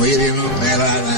உயிரினும் மேலான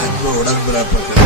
அன்பு உடன்பிறப்புகள்.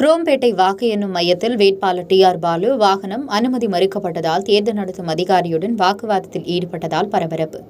குரோம்பேட்டை வாக்கு எண்ணும் மையத்தில் வேட்பாளர் டி ஆர் பாலு வாகனம் அனுமதி மறுக்கப்பட்டதால் தேர்தல் நடத்தும் அதிகாரியுடன் வாக்குவாதத்தில் ஈடுபட்டதால் பரபரப்பு.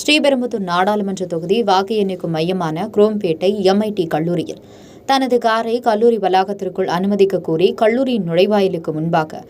ஸ்ரீபெரும்புத்தூர் நாடாளுமன்ற தொகுதி வாக்கு எண்ணிக்கும் மையமான குரோம்பேட்டை எம்ஐடி கல்லூரியில். தனது காரை கல்லூரி வளாகத்திற்குள் அனுமதிக்க கோரி கல்லூரியின் நுழைவாயிலுக்கு முன்பாக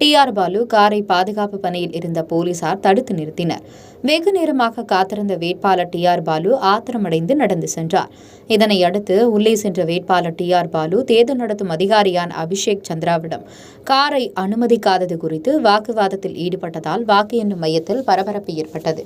டி ஆர் பாலு காரை பாதுகாப்பு பணியில் இருந்த போலீசார் தடுத்து நிறுத்தினர். வெகு நேரமாக காத்திருந்த வேட்பாளர் டி ஆர் பாலு ஆத்திரமடைந்து நடந்து சென்றார். இதனை அடுத்து உள்ளே சென்ற வேட்பாளர் டி ஆர் பாலு தேர்தல் நடத்தும் அதிகாரியான அபிஷேக் சந்திராவிடம் காரை அனுமதிக்காதது குறித்து வாக்குவாதத்தில் ஈடுபட்டதால் வாக்கு எண்ணும் மையத்தில் பரபரப்பு ஏற்பட்டது.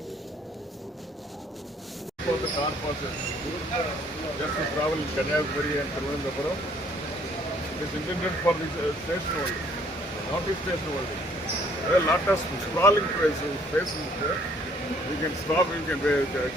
For intended for uh, station only, not the station only. There are a lot of sprawling places, places there. You can stop, you can wait, uh, uh,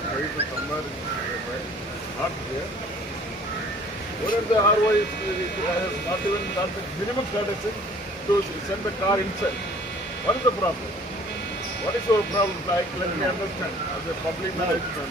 try to somewhere, uh, not there. The ROI is, is, has not even not the minimum courtesy to send the car inside. What is the problem? What is your problem? Like, let me understand. As a public man, I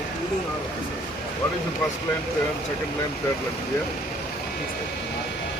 including our officers. What is the first lane, turn, second lane, third lane here?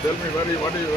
Tell me, what is, what is,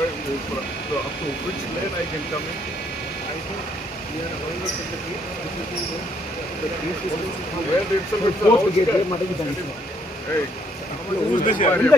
so up to which lane I can come in? I think we are from the gate. The gate the. Hey, who is this here? Are you?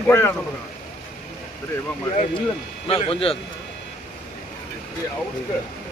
The.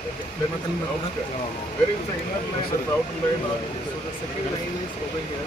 Where is the inner or the outer lane or? So the second line is over here.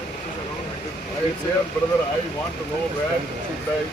I say, brother, I want to know where should I,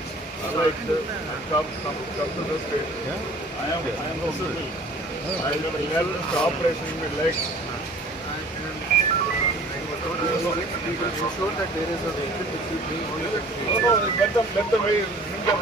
like come, come, come to the state. I am, I am also, I got a nervous operation in my leg. ensure that there is a vehicle which will bring all the No, no, let them, let them bring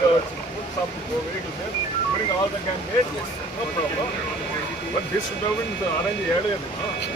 the, put some vehicles there, bring all the candidates, no problem. But this been arranged earlier, no?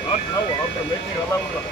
not now, after making allowed.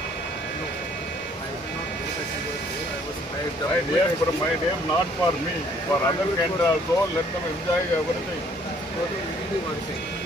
My name, for my name, not for me, for other candidates also, let them enjoy everything.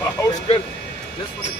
A house girl, just for the. No,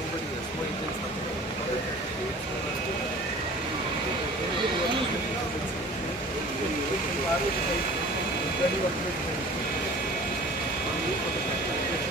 nobody else, no agents, nothing. what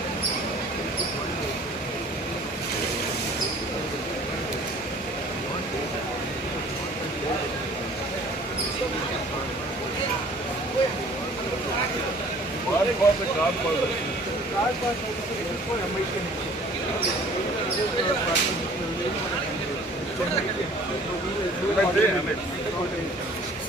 for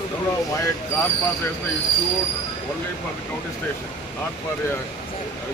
the they, my car pass has been issued only for the county station, not for uh, uh,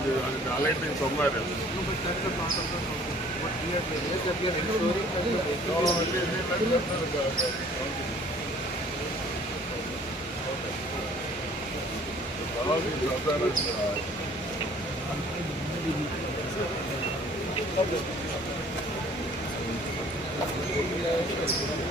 the, the alighting somewhere else. No, but that's a part of the what we that we are ensuring that the the, the,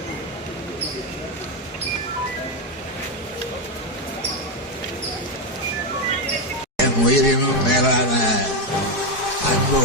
the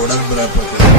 உடன்பிறப்புக்கு